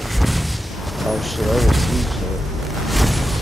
Oh shit, overseas shit.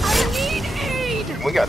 I need aid! We got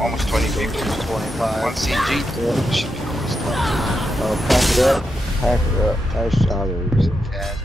almost 20 people. 25. One CG. Yeah. Should be almost done. Oh, pack it up. Pack it up. Nice it.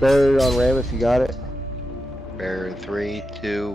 Barrier on ram if you got it. Bear three, two,